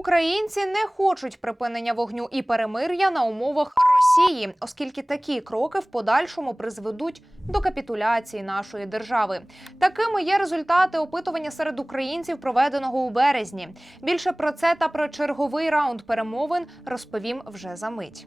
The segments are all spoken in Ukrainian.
Українці не хочуть припинення вогню і перемир'я на умовах Росії, оскільки такі кроки в подальшому призведуть до капітуляції нашої держави. Такими є результати опитування серед українців, проведеного у березні. Більше про це та про черговий раунд перемовин розповім вже за мить.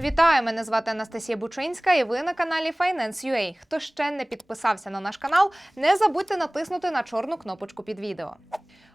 Вітаю! Мене звати Анастасія Бучинська, і ви на каналі Finance.ua. Хто ще не підписався на наш канал, не забудьте натиснути на чорну кнопочку під відео.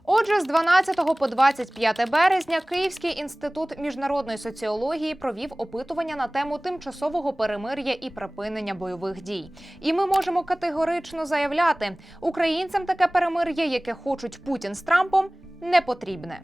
Отже, з 12 по 25 березня Київський інститут міжнародної соціології провів опитування на тему тимчасового перемир'я і припинення бойових дій. І ми можемо категорично заявляти, українцям таке перемир'я, яке хочуть Путін з Трампом, не потрібне.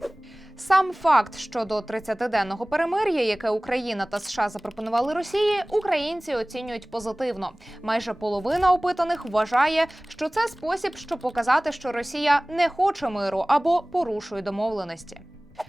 Сам факт щодо 30-денного перемир'я, яке Україна та США запропонували Росії, українці оцінюють позитивно. Майже половина опитаних вважає, що це спосіб, щоб показати, що Росія не хоче миру або порушує домовленості.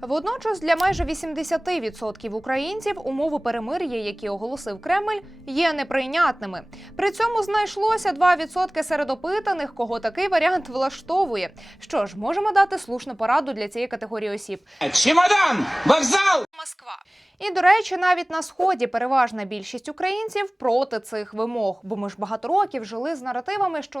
Водночас для майже 80% українців умови перемир'я, які оголосив Кремль, є неприйнятними. При цьому знайшлося 2% серед опитаних, кого такий варіант влаштовує. Що ж, можемо дати слушну пораду для цієї категорії осіб. Чемодан! Вокзал! Москва. І до речі, навіть на сході переважна більшість українців проти цих вимог, бо ми ж багато років жили з наративами, що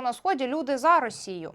на сході люди за Росію.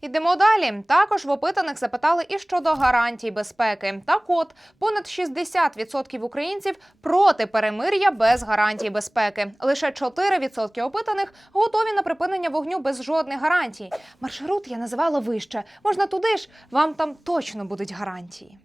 Ідемо далі. Також в опитаних запитали і щодо гарантій безпеки. Так от понад 60% українців проти перемир'я без гарантій безпеки. Лише 4% опитаних готові на припинення вогню без жодних гарантій. Маршрут я називала вище. Можна туди ж, вам там точно будуть гарантії.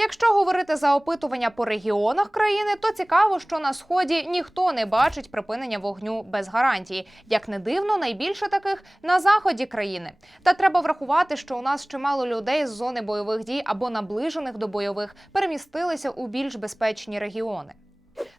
Якщо говорити за опитування по регіонах країни, то цікаво, що на сході ніхто не бачить припинення вогню без гарантії. Як не дивно, найбільше таких на заході країни. Та треба врахувати, що у нас чимало людей з зони бойових дій або наближених до бойових перемістилися у більш безпечні регіони.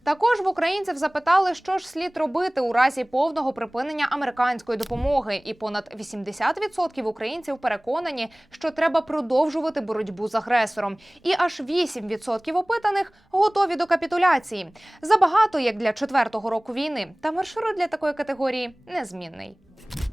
Також в українців запитали, що ж слід робити у разі повного припинення американської допомоги, і понад 80% українців переконані, що треба продовжувати боротьбу з агресором. І аж 8% опитаних готові до капітуляції. Забагато як для четвертого року війни. Та маршрут для такої категорії незмінний.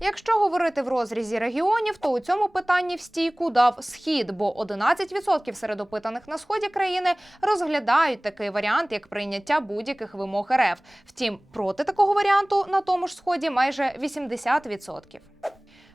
Якщо говорити в розрізі регіонів, то у цьому питанні в стійку дав схід, бо 11% серед опитаних на сході країни розглядають такий варіант як прийняття будь-яких вимог РФ. Втім, проти такого варіанту на тому ж сході майже 80%.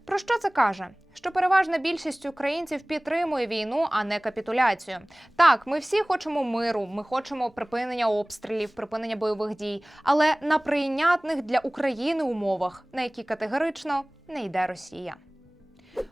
Про що це каже? Що переважна більшість українців підтримує війну, а не капітуляцію. Так, ми всі хочемо миру, ми хочемо припинення обстрілів, припинення бойових дій, але на прийнятних для України умовах, на які категорично не йде Росія.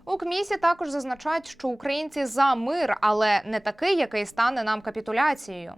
У КМІСі також зазначають, що українці за мир, але не такий, який стане нам капітуляцією.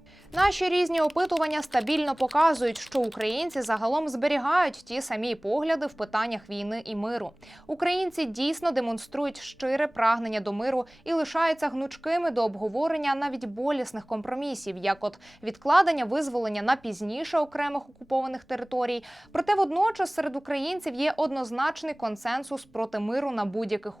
Наші різні опитування стабільно показують, що українці загалом зберігають ті самі погляди в питаннях війни і миру. Українці дійсно демонструють щире прагнення до миру і лишаються гнучкими до обговорення навіть болісних компромісів, як от відкладення визволення на пізніше окремих окупованих територій. Проте водночас серед українців є однозначний консенсус проти миру на будь-яких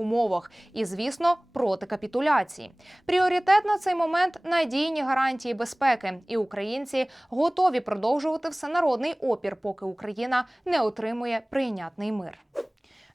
умовах і, звісно, проти капітуляції. Пріоритет на цей момент надійні гарантії безпеки, і українці готові продовжувати всенародний опір, поки Україна не отримує прийнятний мир.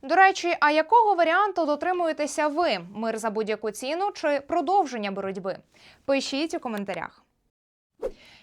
До речі, а якого варіанту дотримуєтеся ви? Мир за будь-яку ціну чи продовження боротьби? Пишіть у коментарях.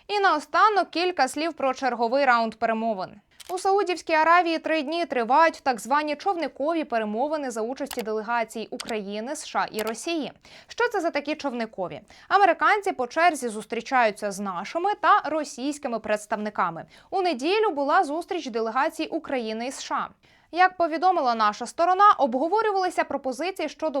І наостанок кілька слів про черговий раунд перемовин. У Саудівській Аравії три дні тривають так звані човникові перемовини за участі делегацій України, США і Росії. Що це за такі човникові? Американці по черзі зустрічаються з нашими та російськими представниками. У неділю була зустріч делегацій України і США. Як повідомила наша сторона, обговорювалися пропозиції щодо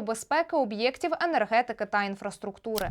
безпеки об'єктів енергетики та інфраструктури.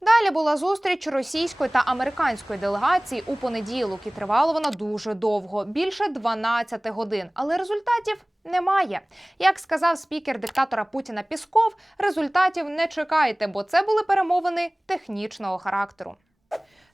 Далі була зустріч російської та американської делегації у понеділок, і тривала вона дуже довго більше 12 годин. Але результатів немає. Як сказав спікер диктатора Путіна Пісков, результатів не чекайте, бо це були перемовини технічного характеру.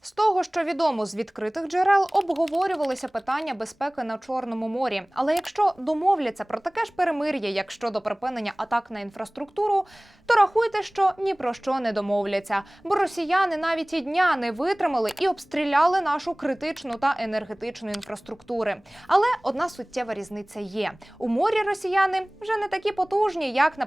З того, що відомо з відкритих джерел, обговорювалися питання безпеки на Чорному морі. Але якщо домовляться про таке ж перемир'я, як щодо припинення атак на інфраструктуру, то рахуйте, що ні про що не домовляться. Бо росіяни навіть і дня не витримали і обстріляли нашу критичну та енергетичну інфраструктури. Але одна суттєва різниця є: у морі росіяни вже не такі потужні, як на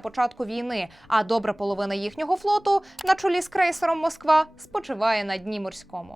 початку війни. А добра половина їхнього флоту на чолі з крейсером Москва спочиває на дні морському.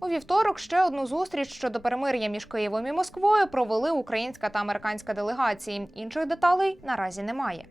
У вівторок ще одну зустріч щодо перемир'я між Києвом і Москвою провели українська та американська делегації. Інших деталей наразі немає.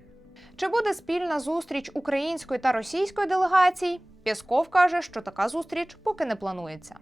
Чи буде спільна зустріч української та російської делегацій? Пєсков каже, що така зустріч поки не планується.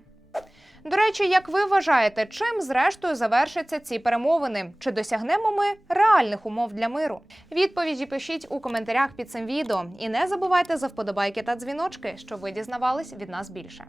До речі, як ви вважаєте, чим зрештою завершаться ці перемовини? Чи досягнемо ми реальних умов для миру? Відповіді пишіть у коментарях під цим відео. І не забувайте за вподобайки та дзвіночки, щоб ви дізнавались від нас більше.